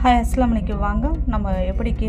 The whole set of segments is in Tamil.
ஹாய் அஸ்லாம் வலைக்கும் வாங்க நம்ம எப்படி கீ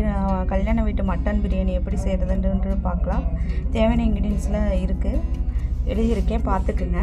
கல்யாண வீட்டு மட்டன் பிரியாணி எப்படி செய்கிறதுன்றது பார்க்கலாம். தேவையான இன்க்ரீடியன்ஸில் இருக்குது எழுதியிருக்கேன் பார்த்துக்குங்க.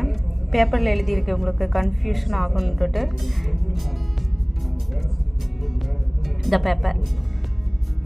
பேப்பரில் எழுதியிருக்கேன் உங்களுக்கு கன்ஃபியூஷன் ஆகுன்ட்டு இந்த பேப்பர்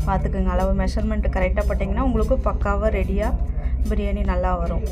பார்த்துக்குங்க அளவு மெஷர்மெண்ட்டு கரெக்டாக போட்டிங்கன்னா உங்களுக்கு பக்காவாக ரெடியாக பிரியாணி நல்லா வரும்.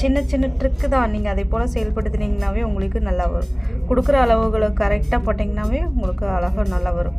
சின்ன சின்ன ட்ரிக்கு தான். நீங்கள் அதே போல் செயல்படுத்தினீங்கனாவே உங்களுக்கு நல்லா வரும். கொடுக்குற அளவுகளை கரெக்டாக போட்டிங்கனாவே உங்களுக்கு அழகாக நல்லா வரும்.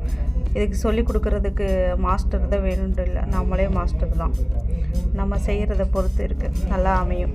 இதுக்கு சொல்லி கொடுக்குறதுக்கு மாஸ்டர் தான் வேணும்னு இல்லை நம்மளே மாஸ்டர் தான். நம்ம செய்கிறத பொறுத்து இருக்குது நல்லா அமையும்.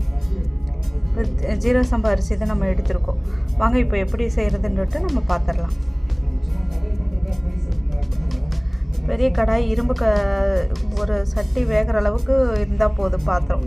ஜீரோ சம்பா அரிசி தான் நம்ம எடுத்திருக்கோம். வாங்க இப்போ எப்படி செய்கிறதுன்ட்டு நம்ம பார்த்துடலாம் பெரிய கடாய் இரும்பு க ஒரு சட்டி வேகிற அளவுக்கு இருந்தால் போதும் பாத்திரம்.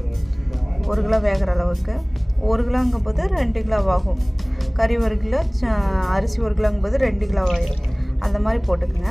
ஒரு கிலோ வேகிற அளவுக்கு. ஒரு கிலோங்கும் போது ரெண்டு கிலோ ஆகும். கறி ஒரு கிலோ ச- அரிசி ஒரு கிலோங்கும்போது ரெண்டு கிலோ ஆயிடும் அந்த மாதிரி போட்டுக்கோங்க.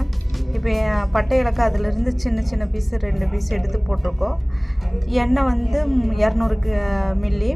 இப்போ என் பட்டை இலக்கு அதிலிருந்து சின்ன சின்ன பீஸு ரெண்டு பீஸ் எடுத்து போட்டிருக்கோம். எண்ணெய் வந்து இரநூறு மில்லி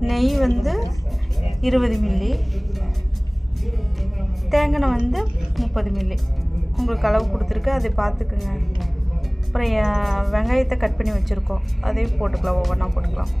நெய் வந்து இருபது மில்லி தேங்காய் வந்து முப்பது மில்லி உங்களுக்கு அளவு கொடுத்துருக்கு அதை பார்த்துக்குங்க. அப்புறம் வெங்காயத்தை கட் பண்ணி வச்சுருக்கோம். அதையும் போட்டுக்கலாம் ஒவ்வொன்றா போட்டுக்கலாம்.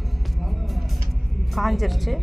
காஞ்சிருச்சு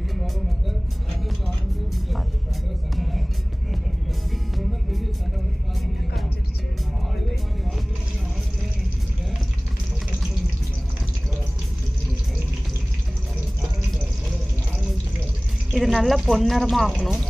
இது நல்லா பொன்னிறமாக ஆகணும்.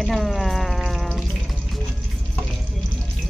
என்ன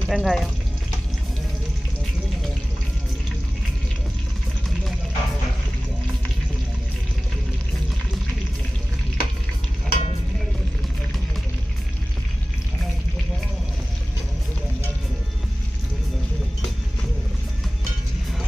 வெங்காயம்?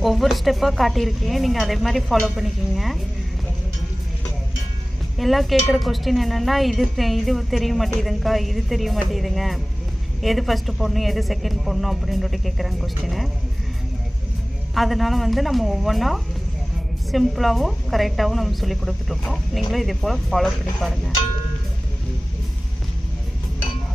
ஒவ்வொரு ஸ்டெப்பாக காட்டியிருக்கேன். நீங்கள் அதே மாதிரி ஃபாலோ பண்ணிக்கிங்க. எல்லாம் கேட்குற கொஸ்டின் என்னென்னா இது தெ- இது தெரிய மாட்டேங்குதுங்கக்கா இது தெரிய மாட்டேங்குதுங்க. எது ஃபஸ்ட்டு போடணும் எது செகண்ட் போடணும் அப்படின்ட்டு கேட்குறாங்க கொஸ்டினு அதனால் வந்து நம்ம ஒவ்வொன்றா சிம்பிளாகவும் கரெக்டாகவும் நம்ம சொல்லி கொடுத்துட்ருக்கோம் நீங்களும் இதே போல் ஃபாலோ பண்ணி பாருங்கள்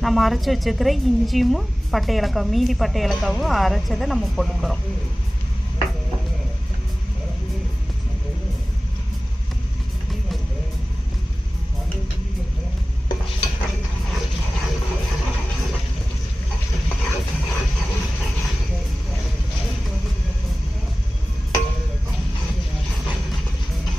நம்ம அரைச்சி வச்சுருக்கிற இஞ்சியும் பட்டை இலக்காய் மீதி பட்டை இலக்காவும் அரைச்சதை நம்ம போட்டுக்கிறோம்.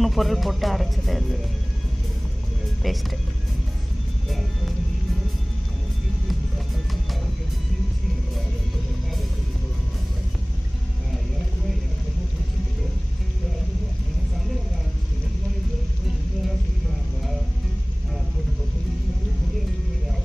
மூணு பொருள் போட்டு அரைச்சது அது. பேஸ்ட்டு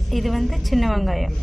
இது வந்து சின்ன வெங்காயம்.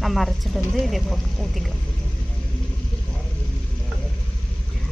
நம்ம அரைச்சிட்டு வந்து இதை ஊற்றிக்கலாம்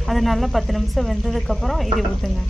அது நல்லா பத்து நிமிஷம் வெந்ததுக்கப்புறம் இதை ஊற்றுங்க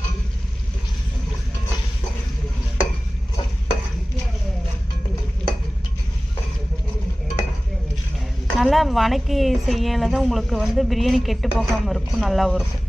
நல்லா வணக்கி செய்யல தான் உங்களுக்கு வந்து பிரியாணி கெட்டு போகாமல் இருக்கும் நல்லாவும் இருக்கும்.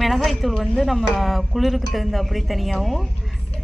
மிளகாய்த்தூள் வந்து நம்ம குளிருக்கு தகுந்த அப்படி தனியாகவும்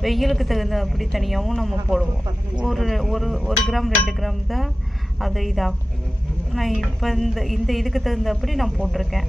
வெயிலுக்கு தகுந்த அப்படி தனியாகவும் நம்ம போடுவோம். ஒரு ஒரு ஒரு கிராம் ரெண்டு கிராம் தான் அது இதாகும். நான் இப்போ இந்த இந்த இதுக்கு தகுந்த அப்படி நான் போட்டிருக்கேன்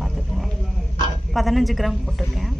பார்த்துக்கோங்க பதினஞ்சு கிராம் போட்டிருக்கேன்.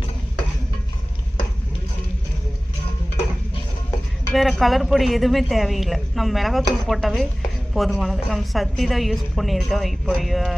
வேறு கலர் பொடி எதுவுமே தேவையில்லை. நம்ம மிளகாத்தூள் போட்டாவே போதுமானது. நம்ம சத்தி தான் யூஸ் பண்ணியிருக்கோம். இப்போ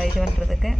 இது பண்ணுறதுக்கு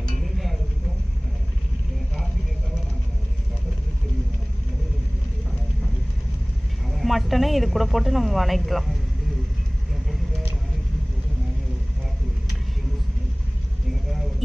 மட்டனை இது கூட போட்டு நம்ம வணக்கலாம்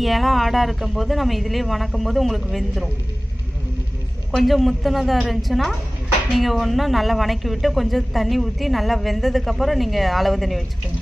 இலை ஆடாக இருக்கும்போது நம்ம இதுலேயே வணக்கும் போது உங்களுக்கு வெந்துடும் கொஞ்சம் முத்துனதாக இருந்துச்சுன்னா நீங்கள் ஒன்றும் நல்லா வணக்கி விட்டு கொஞ்சம் தண்ணி ஊற்றி நல்லா வெந்ததுக்கப்புறம் நீங்கள் அளவு தண்ணி வச்சுக்கோங்க.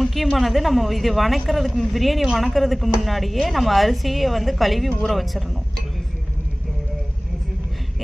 முக்கியமானது நம்ம இது வணக்கிறதுக்கு பிரியாணி வணக்கிறதுக்கு முன்னாடியே நம்ம அரிசியை வந்து கழுவி ஊற வச்சிடணும்.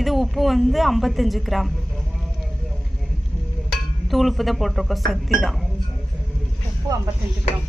இது உப்பு வந்து ஐம்பத்தஞ்சு கிராம். தூளுப்பு தான் போட்டிருக்கோம். சக்தி தான். உப்பு ஐம்பத்தஞ்சு கிராம்.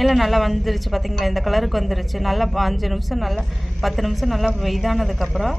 எல்லாம் நல்லா வந்துருச்சு பார்த்தீங்களா இந்த கலருக்கு வந்துருச்சு. நல்லா அஞ்சு நிமிஷம் நல்லா பத்து நிமிஷம் நல்லா இதானதுக்கப்புறம்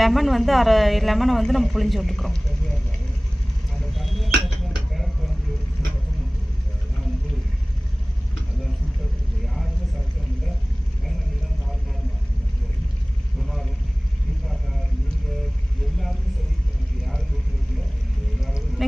லெமன் வந்து அரை லெமனை வந்து நம்ம புளிஞ்சு விட்டுக்கிறோம்.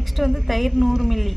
நெக்ஸ்ட் வந்து தயிர் நூறு மில்லி.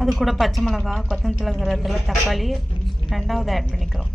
அது கூட பச்சை மிளகா கொத்தமல்லி கருவேப்பிலை தக்காளி ரெண்டாவது ஆட் பண்ணிக்கிறோம்.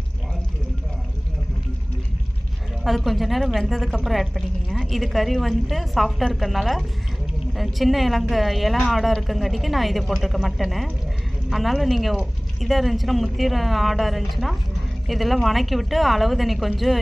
அது கொஞ்ச நேரம் வெந்ததுக்கப்புறம் ஆட் பண்ணிக்கோங்க. இது கறி வந்து சாஃப்டாக இருக்கறனால சின்ன இலங்க இளம் ஆடாக இருக்கங்காட்டிக்கு நான் இதை போட்டிருக்கேன் மட்டனை அதனால் நீங்கள் இதாக இருந்துச்சுன்னா முத்திர ஆடாக இருந்துச்சுன்னா இதெல்லாம் வணக்கி விட்டு அளவு தண்ணி கொஞ்சம்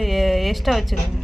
எக்ஸ்ட்ரா வச்சுக்கோங்க.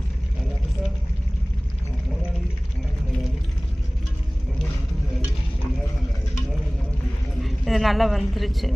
இது நல்லா வந்துருச்சு.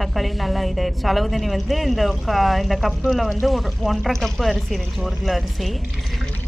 தக்காளி நல்லா இதாகிடுச்சு அளவு தண்ணி வந்து இந்த க இந்த கப்பில் வந்து ஒரு ஒன்றரை கப்பு அரிசி இருந்துச்சு ஒரு கிலோ அரிசி.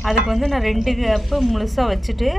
அதுக்கு வந்து நான் ரெண்டு கப்பு முழுசாக வச்சுட்டு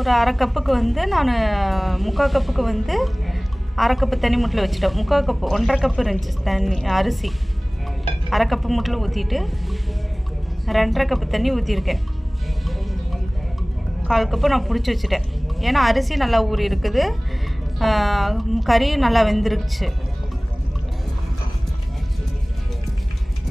ஒரு அரை கப்புக்கு வந்து நான் முக்கால் கப்புக்கு வந்து அரை கப்பு தண்ணி முட்டில் வச்சுட்டேன். முக்கால் கப்பு ஒன்றரை கப்பு இருந்துச்சு தண்ணி அரிசி. அரை கப்பு முட்டில் ஊற்றிட்டு ரெண்டரை கப்பு தண்ணி ஊற்றிருக்கேன் கால் கப்பு நான் பிடிச்சி வச்சுட்டேன். ஏன்னா அரிசி நல்லா ஊறி இருக்குது கறியும் நல்லா வெந்துருச்சு.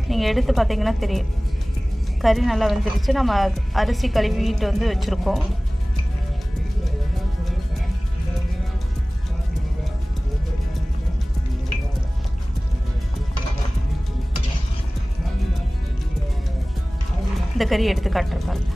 நீங்கள் எடுத்து பார்த்தீங்கன்னா தெரியும். கறி நல்லா வெந்துருச்சு. நம்ம அரிசி கழுவிட்டு வந்து வச்சுருக்கோம். இந்த கறி எடுத்து காட்டுறப்பாங்க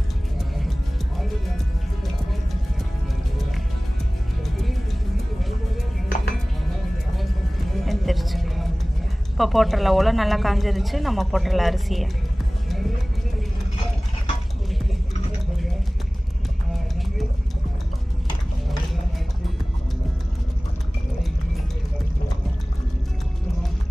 இப்போ போட்டுடலாம் உலை நல்லா காஞ்சிருச்சு நம்ம போட்டுடலாம் அரிசியை.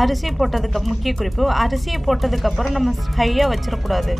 அரிசி போட்டதுக்கு முக்கிய குறிப்பு அரிசியை போட்டதுக்கப்புறம் நம்ம ஹையாக வச்சிடக்கூடாது.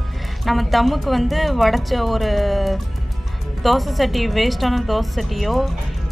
நம்ம தம்முக்கு வந்து வடைச்ச ஒரு தோசை சட்டி வேஸ்ட்டான தோசை சட்டியோ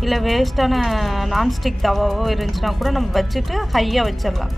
இல்லை வேஸ்ட்டான நான்ஸ்டிக் தவாவோ இருந்துச்சுன்னா கூட நம்ம வச்சுட்டு ஹையாக வச்சிடலாம்.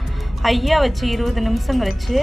ஹையாக வச்சு இருபது நிமிஷம் கழிச்சு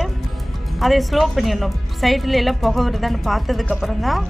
அதை ஸ்லோ பண்ணிடணும். சைடில் எல்லாம் புகை வருதான்னு பார்த்ததுக்கப்புறம் தான்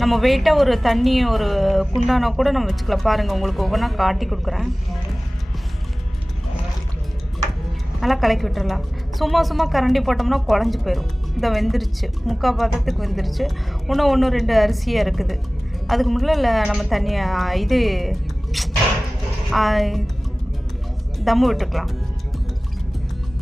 நம்ம வெயிட்டாக ஒரு தண்ணி ஒரு குண்டானா கூட நம்ம வச்சுக்கலாம். பாருங்கள் உங்களுக்கு ஒவ்வொன்றா காட்டி கொடுக்குறேன். நல்லா கலக்கி விட்டுடலாம் சும்மா சும்மா கரண்டி போட்டோம்னா குழஞ்சி போயிடும் இதை வெந்துருச்சு. முக்கால் பதத்துக்கு வெந்துருச்சு. இன்னும் ஒன்று ரெண்டு அரிசியாக இருக்குது. அதுக்கு முன்னாடி நம்ம தண்ணி இது தம்மு விட்டுக்கலாம்.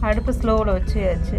அடுப்பு ஸ்லோவில் வச்சுயாச்சு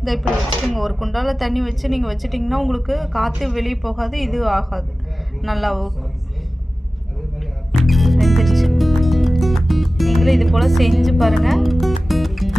இதை இப்படி வச்சுட்டிங்க ஒரு குண்டால் தண்ணி வச்சு நீங்கள் வச்சுட்டிங்கன்னா உங்களுக்கு காற்று வெளியே போகாது இது ஆகாது. நல்லா நீங்களும் இது போல் செஞ்சு பாருங்கள்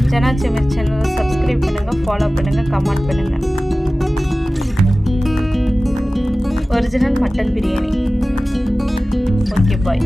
ஜனா செமிர் சேனலை சப்ஸ்கிரைப் பண்ணுங்கள் ஃபாலோ பண்ணுங்கள் கமெண்ட் பண்ணுங்கள் original mutton biryani okay bye